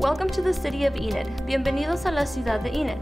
Welcome to the city of Enid. Bienvenidos a la ciudad de Enid.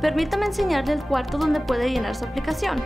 Permítame enseñarle el cuarto donde puede llenar su aplicación.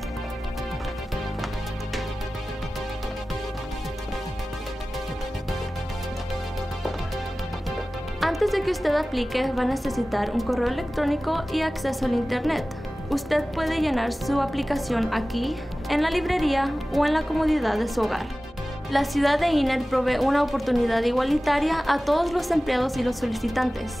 Antes de que usted aplique, va a necesitar un correo electrónico y acceso al Internet. Usted puede llenar su aplicación aquí, en la librería o en la comodidad de su hogar. La ciudad de INED provee una oportunidad igualitaria a todos los empleados y los solicitantes.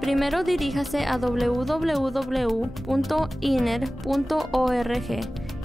Primero diríjase a www.iner.org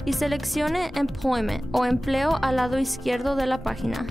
y seleccione Employment o empleo al lado izquierdo de la página.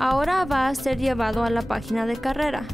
Ahora va a ser llevado a la página de carrera.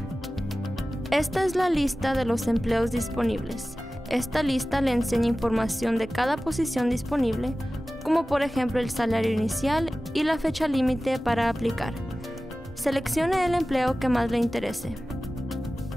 Esta es la lista de los empleos disponibles. Esta lista le enseña información de cada posición disponible, como por ejemplo el salario inicial y la fecha límite para aplicar. Seleccione el empleo que más le interese.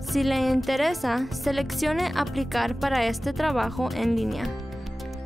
Si le interesa, seleccione Aplicar para este trabajo en línea,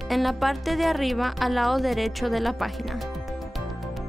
en la parte de arriba al lado derecho de la página.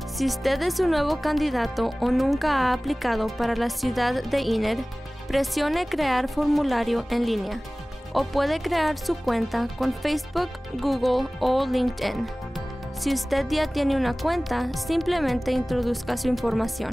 Si usted es un nuevo candidato o nunca ha aplicado para la ciudad de INED, presione Crear formulario en línea o puede crear su cuenta con Facebook, Google o LinkedIn. Si usted ya tiene una cuenta, simplemente introduzca su información.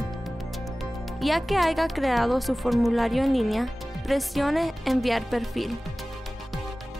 Ya que haya creado su formulario en línea, presione Enviar perfil.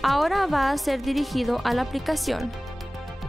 Ahora va a ser dirigido a la aplicación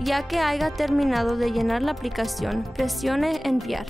ya que haya terminado de llenar la aplicación, presione Enviar.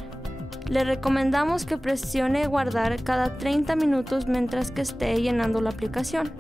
Le recomendamos que presione Guardar cada 30 minutos mientras que esté llenando la aplicación.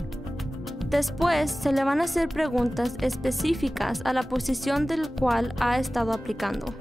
Después se le van a hacer preguntas específicas a la posición del cual ha estado aplicando.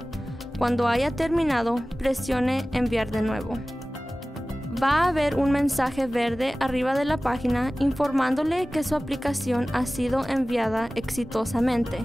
Cuando haya terminado, presione Enviar de nuevo. Va a haber un mensaje verde arriba de la página informándole que su aplicación ha sido enviada exitosamente.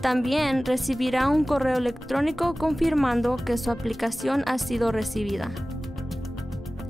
También recibirá un correo electrónico confirmando que su aplicación ha sido recibida.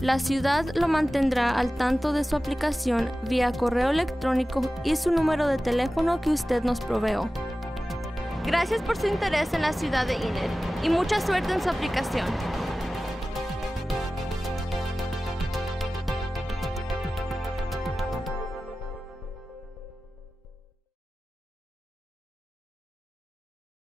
La ciudad lo mantendrá al tanto de su aplicación vía correo electrónico y su número de teléfono que usted nos proveó. Gracias por su interés en la ciudad de INED y mucha suerte en su aplicación.